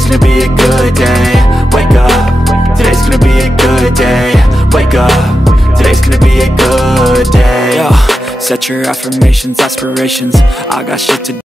today's gonna be a good day. Wake up, today's gonna be a good day. Wake up, today's gonna be a good day. Yo, set your affirmations, aspirations. I got shit to